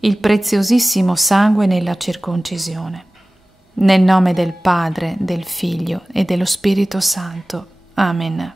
il preziosissimo sangue nella circoncisione. Nel nome del Padre, del Figlio e dello Spirito Santo. Amen.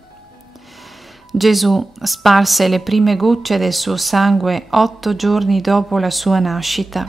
Gesù sparse le prime gocce del suo sangue otto giorni dopo la sua nascita,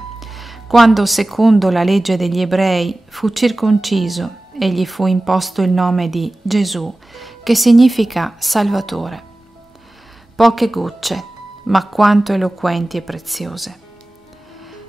quando, secondo la legge degli ebrei, fu circonciso e gli fu imposto il nome di Gesù, che significa Salvatore. Poche gocce, ma quanto eloquenti e preziose.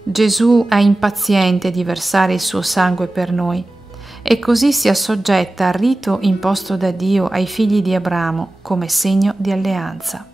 Gesù è impaziente di versare il suo sangue per noi e così si assoggetta al rito imposto da Dio ai figli di Abramo come segno di alleanza.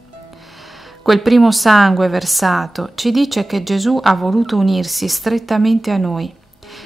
Quel primo sangue versato ci dice che Gesù ha voluto unirsi strettamente a noi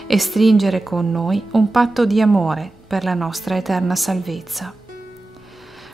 e stringere con noi un patto di amore per la nostra eterna salvezza.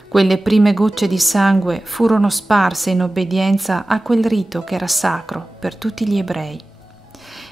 Quelle prime gocce di sangue furono sparse in obbedienza a quel rito che era sacro per tutti gli ebrei.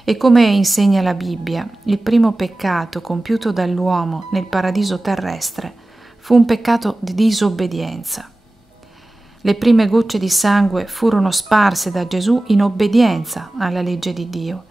E come insegna la Bibbia, il primo peccato compiuto dall'uomo nel paradiso terrestre fu un peccato di disobbedienza. Le prime gocce di sangue furono sparse da Gesù in obbedienza alla legge di Dio,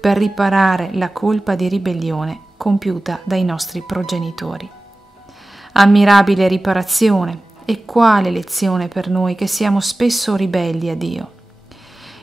per riparare la colpa di ribellione compiuta dai nostri progenitori. Ammirabile riparazione e quale lezione per noi che siamo spesso ribelli a Dio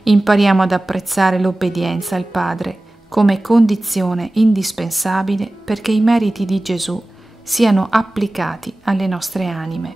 impariamo ad apprezzare l'obbedienza al Padre come condizione indispensabile perché i meriti di Gesù siano applicati alle nostre anime.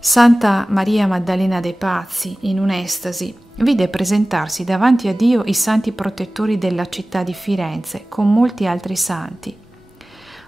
Santa Maria Maddalena dei Pazzi, in un'estasi, vide presentarsi davanti a Dio i santi protettori della città di Firenze con molti altri santi.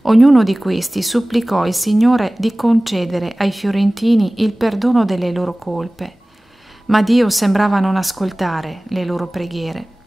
Ognuno di questi supplicò il Signore di concedere ai fiorentini il perdono delle loro colpe ma Dio sembrava non ascoltare le loro preghiere.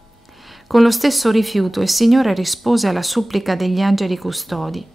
Con lo stesso rifiuto il Signore rispose alla supplica degli angeli custodi.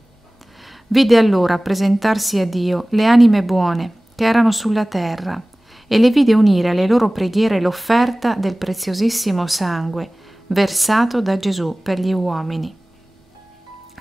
Vide allora presentarsi a Dio le anime buone che erano sulla terra e le vide unire alle loro preghiere l'offerta del preziosissimo sangue versato da Gesù per gli uomini.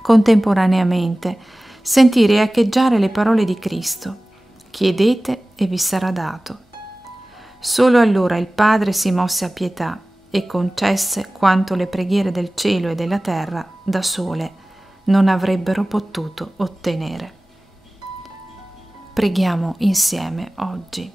Contemporaneamente sentì riecheggiare le parole di Cristo. Chiedete e vi sarà dato. Solo allora il Padre si mosse a pietà e concesse quanto le preghiere del cielo e della terra da sole non avrebbero potuto ottenere. Preghiamo insieme oggi,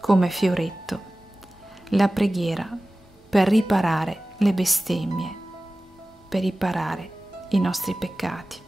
come fioretto, la preghiera per riparare le bestemmie, per riparare i nostri peccati.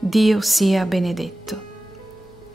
Dio sia benedetto,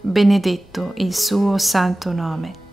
benedetto il suo santo nome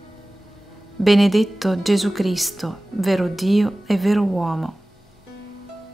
Benedetto Gesù Cristo, vero Dio e vero uomo.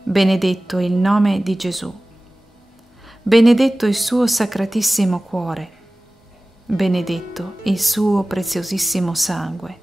Benedetto il nome di Gesù. Benedetto il suo sacratissimo cuore. Benedetto il suo preziosissimo sangue.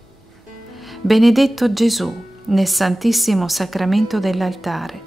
Benedetto Gesù nel santissimo sacramento dell'altare.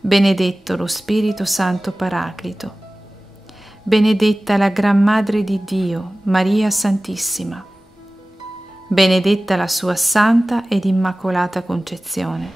Benedetto lo Spirito Santo Paraclito. Benedetta la Gran Madre di Dio, Maria Santissima benedetta la sua santa ed immacolata concezione,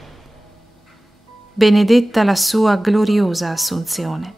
benedetta la sua gloriosa assunzione,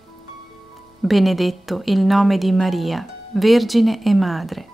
benedetto il nome di Maria, Vergine e Madre,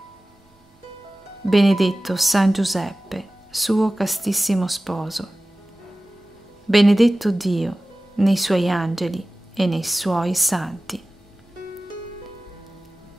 benedetto San Giuseppe, suo castissimo sposo, benedetto Dio nei suoi angeli e nei suoi santi.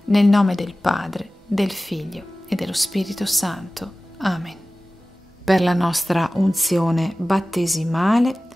Nel nome del Padre, del Figlio e dello Spirito Santo. Amen. Per la nostra unzione battesimale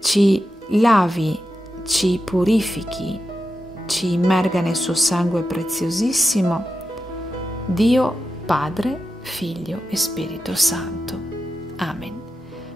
ci lavi, ci purifichi, ci immerga nel suo sangue preziosissimo, Dio Padre, Figlio e Spirito Santo. Amen.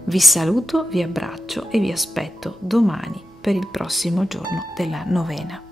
Vi saluto, vi abbraccio e vi aspetto domani per il prossimo giorno della novena.